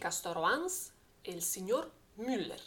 castoro Hans e il signor Müller.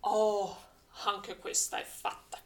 Oh, anche questa è fatta.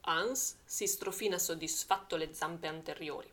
Hans si strofina soddisfatto le zampe anteriori.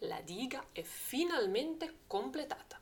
La diga è finalmente completata.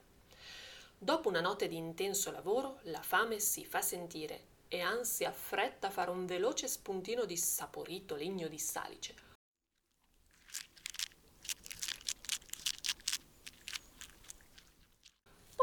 Dopo una notte di intenso lavoro, la fame si fa sentire e Hans si affretta a fare un veloce spuntino di saporito legno di salice.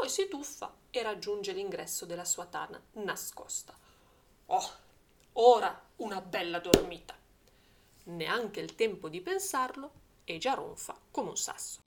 Poi si tuffa e raggiunge l'ingresso della sua tana nascosta. Oh, ora una bella dormita. Neanche il tempo di pensarlo e già ronfa come un sasso.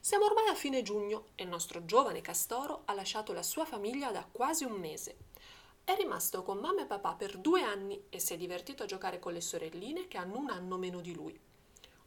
Siamo ormai a fine giugno e il nostro giovane Castoro ha lasciato la sua famiglia da quasi un mese. È rimasto con mamma e papà per due anni e si è divertito a giocare con le sorelline che hanno un anno meno di lui.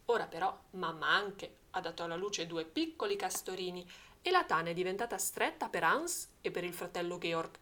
Ora però mamma anche ha dato alla luce due piccoli castorini e la tana è diventata stretta per Hans e per il fratello Georg.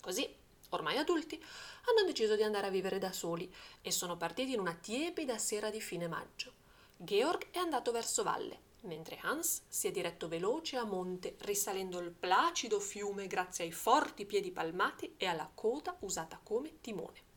Così, ormai adulti, hanno deciso di andare a vivere da soli e sono partiti in una tiepida sera di fine maggio. Georg è andato verso valle mentre Hans si è diretto veloce a monte, risalendo il placido fiume grazie ai forti piedi palmati e alla coda usata come timone.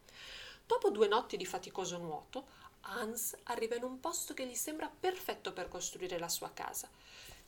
Dopo due notti di faticoso nuoto, Hans arriva in un posto che gli sembra perfetto per costruire la sua casa.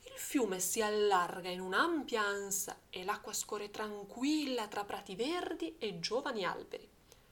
Il fiume si allarga in un'ampia ansa e l'acqua scorre tranquilla tra prati verdi e giovani alberi.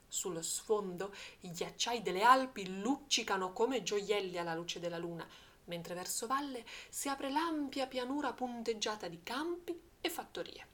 Sullo sfondo i ghiacciai delle Alpi luccicano come gioielli alla luce della luna, mentre verso valle si apre l'ampia pianura punteggiata di campi e fattorie.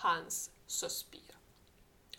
Hans sospira.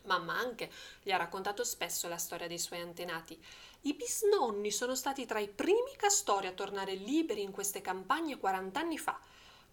Mamma anche gli ha raccontato spesso la storia dei suoi antenati. I bisnonni sono stati tra i primi castori a tornare liberi in queste campagne 40 anni fa.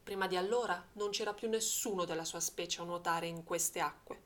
Prima di allora non c'era più nessuno della sua specie a nuotare in queste acque.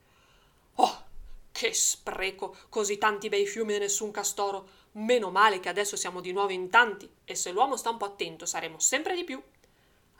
Che spreco! Così tanti bei fiumi e nessun castoro! Meno male che adesso siamo di nuovo in tanti e se l'uomo sta un po' attento saremo sempre di più.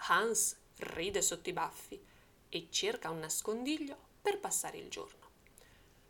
Hans ride sotto i baffi e cerca un nascondiglio per passare il giorno.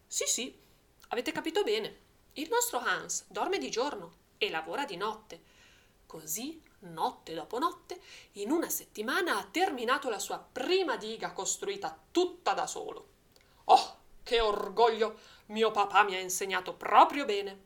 Sì, sì, avete capito bene. Il nostro Hans dorme di giorno e lavora di notte. Così, notte dopo notte, in una settimana ha terminato la sua prima diga costruita tutta da solo. Oh, che orgoglio! Mio papà mi ha insegnato proprio bene.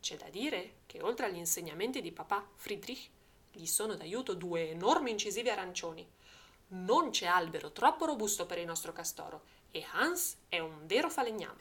C'è da dire che oltre agli insegnamenti di papà Friedrich gli sono d'aiuto due enormi incisivi arancioni. Non c'è albero troppo robusto per il nostro castoro e Hans è un vero falegname.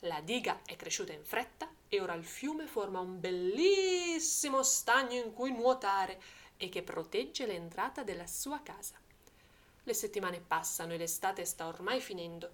La diga è cresciuta in fretta e ora il fiume forma un bellissimo stagno in cui nuotare e che protegge l'entrata della sua casa. Le settimane passano e l'estate sta ormai finendo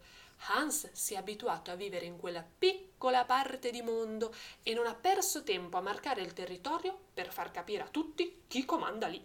Hans si è abituato a vivere in quella piccola parte di mondo e non ha perso tempo a marcare il territorio per far capire a tutti chi comanda lì.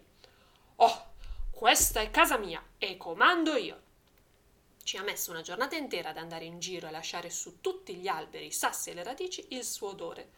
Oh, questa è casa mia e comando io. Ci ha messo una giornata intera ad andare in giro e lasciare su tutti gli alberi, i sassi e le radici il suo odore.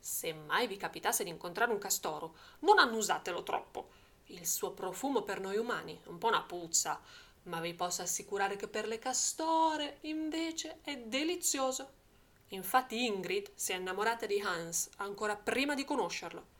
Se mai vi capitasse di incontrare un castoro, non annusatelo troppo. Il suo profumo per noi umani, un po' una puzza, ma vi posso assicurare che per le castore invece è delizioso. Infatti Ingrid si è innamorata di Hans ancora prima di conoscerlo.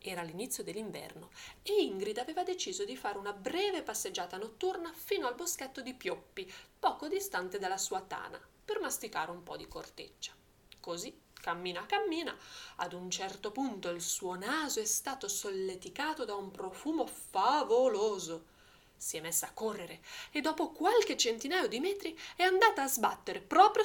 Era l'inizio dell'inverno e Ingrid aveva deciso di fare una breve passeggiata notturna fino al boschetto di Pioppi, poco distante dalla sua tana, per masticare un po' di corteccia. Così, cammina cammina, ad un certo punto il suo naso è stato solleticato da un profumo favoloso si è messa a correre e dopo qualche centinaio di metri è andata a sbattere proprio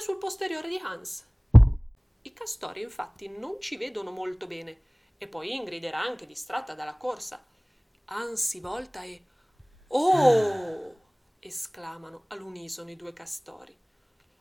sul posteriore di Hans. I castori infatti non ci vedono molto bene e poi Ingrid era anche distratta dalla corsa. Hans si volta e Oh! esclamano all'unisono i due castori.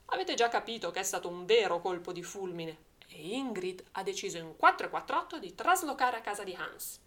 Avete già capito che è stato un vero colpo di fulmine e Ingrid ha deciso in 448 di traslocare a casa di Hans.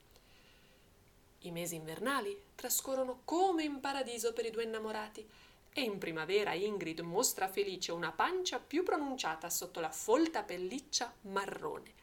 I mesi invernali trascorrono come in paradiso per i due innamorati e in primavera Ingrid mostra felice una pancia più pronunciata sotto la folta pelliccia marrone.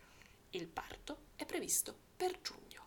Il parto è previsto per giugno.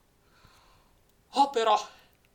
Oh però,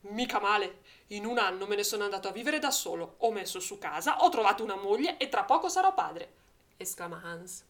mica male. In un anno me ne sono andato a vivere da solo, ho messo su casa, ho trovato una moglie e tra poco sarò padre, esclama Hans.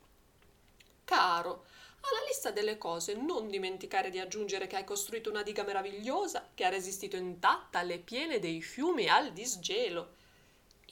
Caro, Alla lista delle cose non dimenticare di aggiungere che hai costruito una diga meravigliosa che ha resistito intatta alle piene dei fiumi e al disgelo.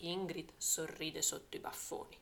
Ingrid sorride sotto i baffoni.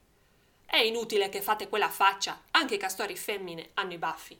È inutile che fate quella faccia, anche i castori femmine hanno i baffi.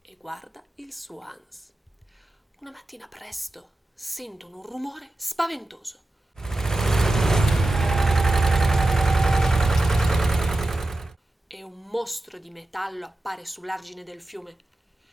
E guarda il suo Hans. Una mattina presto sentono un rumore spaventoso. E un mostro di metallo appare sull'argine del fiume.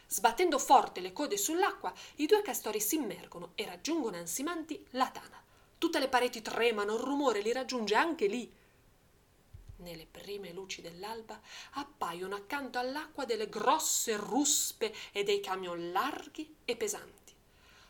Sbattendo forte le code sull'acqua, i due castori si immergono e raggiungono ansimanti la tana. Tutte le pareti tremano, il rumore li raggiunge anche lì. Nelle prime luci dell'alba appaiono accanto all'acqua delle grosse ruspe e dei camion larghi e pesanti.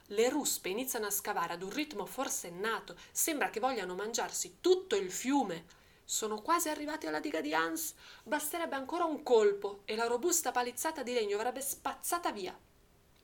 Le ruspe iniziano a scavare ad un ritmo forsennato, sembra che vogliano mangiarsi tutto il fiume. Sono quasi arrivati alla diga di Hans, basterebbe ancora un colpo e la robusta palizzata di legno avrebbe spazzata via.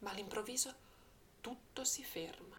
Ma all'improvviso tutto si ferma.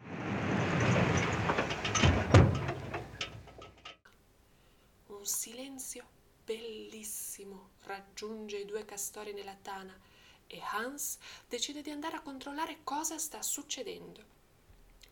Un silenzio bellissimo raggiunge i due castori nella tana e Hans decide di andare a controllare cosa sta succedendo.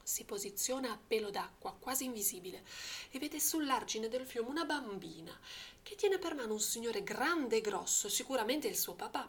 Si posiziona a pelo d'acqua, quasi invisibile, e vede sull'argine del fiume una bambina che tiene per mano un signore grande e grosso, sicuramente il suo papà.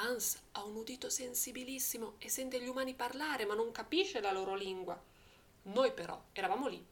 Hans ha un udito sensibilissimo e sente gli umani parlare, ma non capisce la loro lingua. Noi però eravamo lì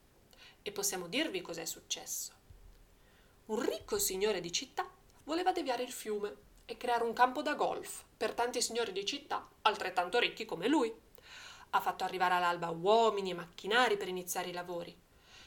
e possiamo dirvi cos'è successo. Un ricco signore di città voleva deviare il fiume e creare un campo da golf per tanti signori di città altrettanto ricchi come lui. Ha fatto arrivare all'alba uomini e macchinari per iniziare i lavori.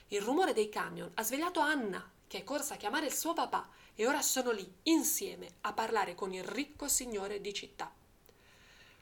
Il rumore dei camion ha svegliato Anna, che è corsa a chiamare il suo papà, e ora sono lì, insieme, a parlare con il ricco signore di città.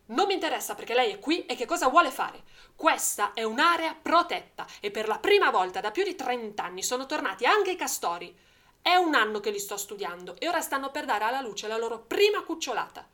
Non mi interessa perché lei è qui e che cosa vuole fare. Questa è un'area protetta e per la prima volta da più di 30 anni sono tornati anche i castori. È un anno che li sto studiando e ora stanno per dare alla luce la loro prima cucciolata.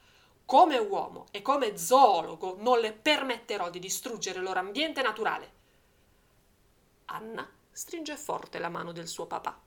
Come uomo e come zoologo non le permetterò di distruggere il loro ambiente naturale. Anna stringe forte la mano del suo papà.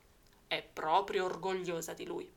È proprio orgogliosa di lui.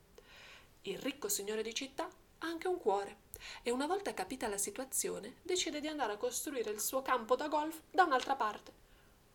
Il ricco signore di città ha anche un cuore e una volta capita la situazione decide di andare a costruire il suo campo da golf da un'altra parte.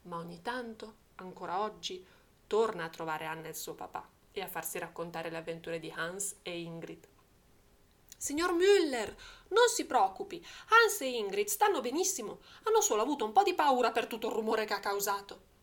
Ma ogni tanto, ancora oggi, torna a trovare Anna e il suo papà e a farsi raccontare le avventure di Hans e Ingrid. Signor Müller, non si preoccupi, Hans e Ingrid stanno benissimo, hanno solo avuto un po' di paura per tutto il rumore che ha causato.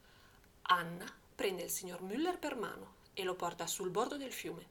Anna prende il signor Müller per mano e lo porta sul bordo del fiume.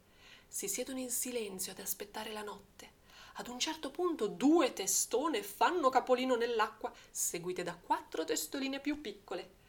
Si siedono in silenzio ad aspettare la notte. Ad un certo punto due testone fanno capolino nell'acqua, seguite da quattro testoline più piccole.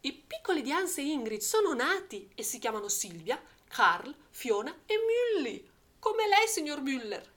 I piccoli di Hans e Ingrid sono nati e si chiamano Silvia, Carl, Fiona e Mülli, come lei, signor Müller.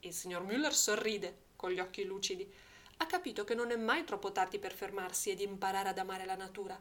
Il signor Müller sorride con gli occhi lucidi. Ha capito che non è mai troppo tardi per fermarsi ed imparare ad amare la natura.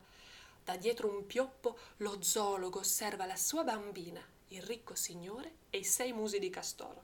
Da dietro un pioppo lo zoologo osserva la sua bambina, il ricco signore e i sei musi di castoro.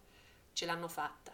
Ce l'hanno fatta.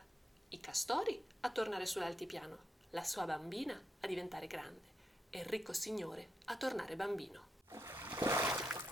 I castori a tornare sull'altipiano, la sua bambina a diventare grande e il ricco signore a tornare bambino.